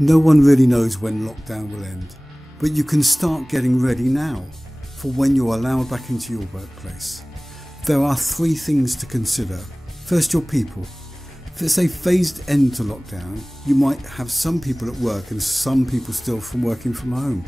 No one really knows when lockdown will end, but you can start getting ready now for when you're allowed back into your workplace. There are three things to consider. First, your people. If it's a phased end to lockdown, you might have some people at work and some people still from working from home.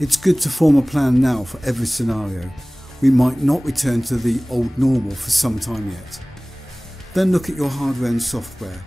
It's good to form a plan now for every scenario. We might not return to the old normal for some time yet. Then look at your hardware and software.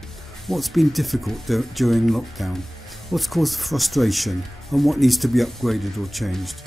What's been difficult during lockdown? What's caused frustration and what needs to be upgraded or changed?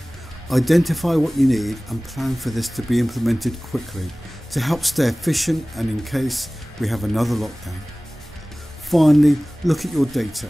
Identify what you need and plan for this to be implemented quickly to help stay efficient and in case we have another lockdown. Finally, look at your data.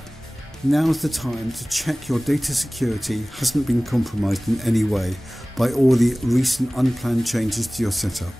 Now is the time to check your data security hasn't been compromised in any way by all the recent unplanned changes to your setup.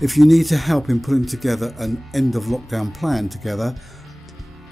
If you need to help in putting together an end of lockdown plan together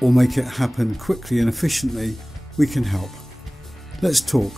or make it happen quickly and efficiently, we can help. Let's talk.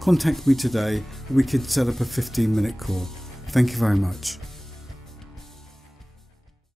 Contact me today we can set up a 15 minute call. Thank you very much.